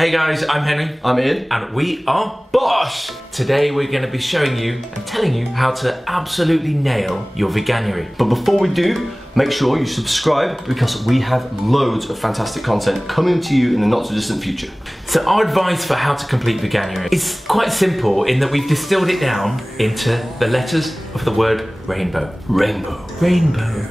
Hey guys, I'm Henry. I'm Ian. And we are BOSH! Today we're going to be showing you and telling you how to absolutely nail your veganuary. But before we do, make sure you subscribe because we have loads of fantastic content coming to you in the not so distant future. So our advice for how to complete veganuary is quite simple in that we've distilled it down into the letters of the word rainbow. Rainbow. Rainbow.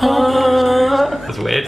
Ah. That's weird.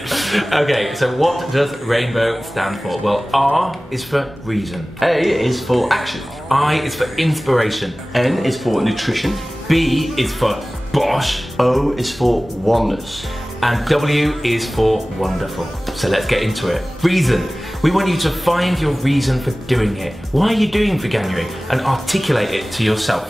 Okay, so what does rainbow stand for? Well, R is for reason. A is for action. I is for inspiration. N is for nutrition. B is for BOSH. O is for oneness. And W is for wonderful. So let's get into it. Reason. We want you to find your reason for doing it. Why are you doing Veganuary? And articulate it to yourself.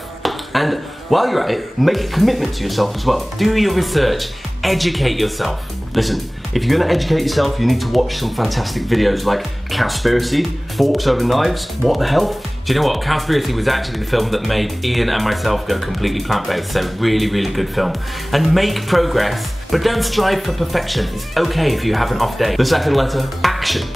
And while you're at it, make a commitment to yourself as well. Do your research. Educate yourself. Listen, if you're gonna educate yourself, you need to watch some fantastic videos like Cowspiracy, Forks Over Knives, What the Health, do you know what? Cowspiracy was actually the film that made Ian and myself go completely plant-based, so really, really good film. And make progress, but don't strive for perfection. It's okay if you have an off day. The second letter, action.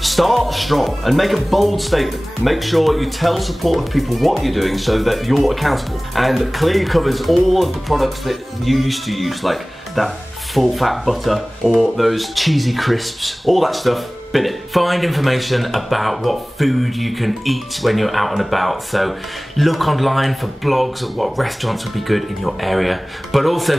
Start strong and make a bold statement. Make sure you tell supportive people what you're doing so that you're accountable. And clearly covers all of the products that you used to use, like that full fat butter or those cheesy crisps, all that stuff bin. Find information about what food you can eat when you're out and about. So look online for blogs of what restaurants would be good in your area, but also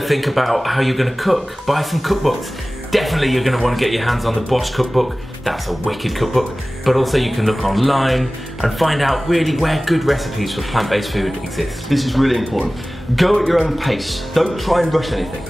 think about how you're gonna cook. Buy some cookbooks. Definitely you're gonna wanna get your hands on the BOSH cookbook. That's a wicked cookbook. But also you can look online and find out really where good recipes for plant-based food exist. This is really important. Go at your own pace. Don't try and rush anything.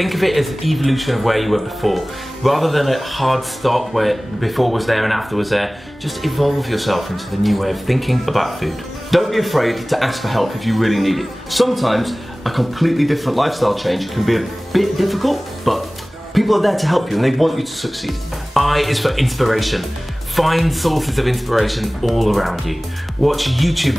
Think of it as evolution of where you were before. Rather than a hard stop where before was there and after was there, just evolve yourself into the new way of thinking about food. Don't be afraid to ask for help if you really need it. Sometimes a completely different lifestyle change can be a bit difficult, but people are there to help you and they want you to succeed. I is for inspiration. Find sources of inspiration all around you. Watch YouTube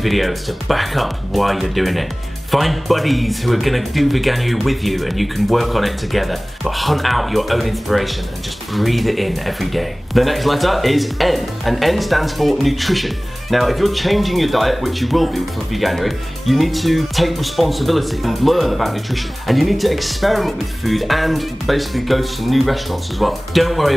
videos to back up why you're doing it. Find buddies who are gonna do Veganuary with you and you can work on it together. But hunt out your own inspiration and just breathe it in every day. The next letter is N, and N stands for nutrition. Now, if you're changing your diet, which you will be for Veganuary, you need to take responsibility and learn about nutrition. And you need to experiment with food and basically go to some new restaurants as well. Don't worry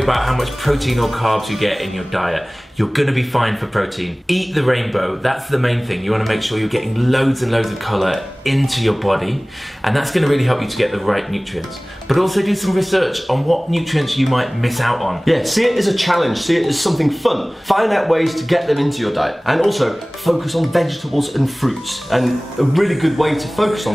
about how much protein or carbs you get in your diet. You're gonna be fine for protein. Eat the rainbow, that's the main thing. You wanna make sure you're getting loads and loads of color into your body, and that's gonna really help you to get the right nutrients. But also do some research on what nutrients you might miss out on. Yeah, see it as a challenge, see it as something fun. Find out ways to get them into your diet. And also focus on vegetables and fruits. And a really good way to focus on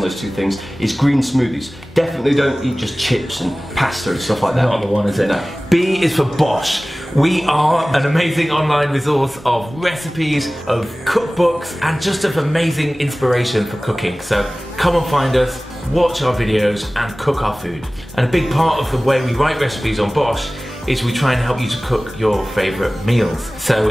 those two things is green smoothies. Definitely don't eat just chips and pasta and stuff like that. Not the one, is it? No. B is for BOSH. We are an amazing online resource of recipes, of cookbooks, and just of amazing inspiration for cooking. So come and find us, watch our videos, and cook our food. And a big part of the way we write recipes on BOSH is we try and help you to cook your favorite meals. So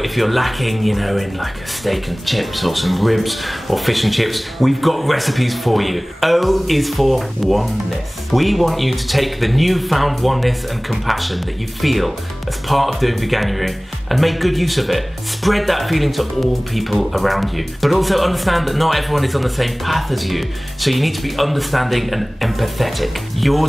if you're lacking, you know, in like a steak and chips or some ribs or fish and chips, we've got recipes for you. O is for oneness. We want you to take the newfound oneness and compassion that you feel as part of doing Veganuary and make good use of it. Spread that feeling to all people around you. But also understand that not everyone is on the same path as you, so you need to be understanding and empathetic. Your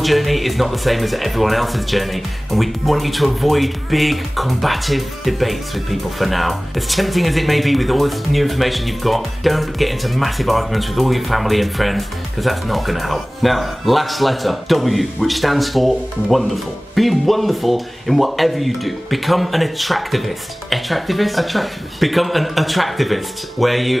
journey is not the same as everyone else's journey, and we want you to avoid big combative debates with people for now. As tempting as it may be with all this new information you've got, don't get into massive arguments with all your family and friends, because that's not going to help. Now, last letter, W, which stands for wonderful. Be wonderful in whatever you do. Become an attractivist. Attractivist? Attractivist. Become an attractivist where you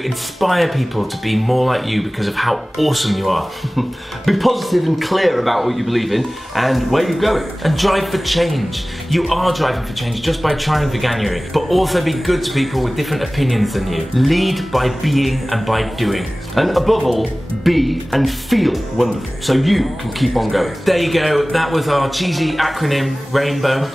inspire people to be more like you because of how awesome you are. be positive and clear about what you believe in and where you're going. And drive for change. You are driving for change just by trying Veganuary, but also be good to people with different opinions than you. Lead by being and by doing. And above all, be and feel wonderful so you can keep on There you go. That was our cheesy acronym RAINBOW,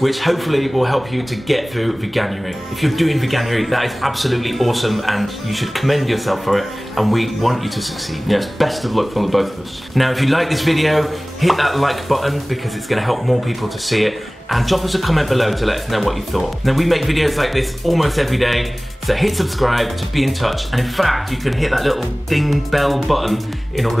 which hopefully will help you to get through Veganuary. If you're doing Veganuary, that is absolutely awesome and you should commend yourself for it and we want you to succeed. Yes, best of luck from the both of us. Now, if you like this video, hit that like button because it's going to help more people to see it and drop us a comment below to let us know what you thought. Now, we make videos like this almost every day So hit subscribe to be in touch, and in fact, you can hit that little ding bell button in order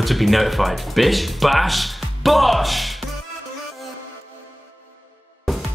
to be notified. Bish? Bash, bosh!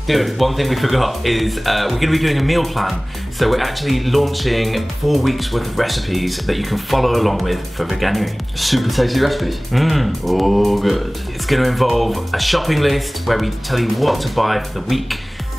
Dude, one thing we forgot is uh, we're going to be doing a meal plan. So we're actually launching four weeks worth of recipes that you can follow along with for Veganuary. Super tasty recipes. Mmm. Oh, good. It's going to involve a shopping list where we tell you what to buy for the week,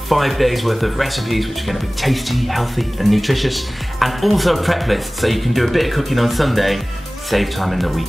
five days worth of recipes which are going to be tasty, healthy and nutritious, and also a prep list so you can do a bit of cooking on Sunday, save time in the week.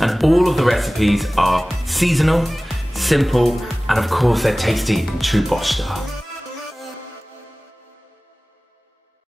And all of the recipes are seasonal, simple, and of course they're tasty and true BOSH style.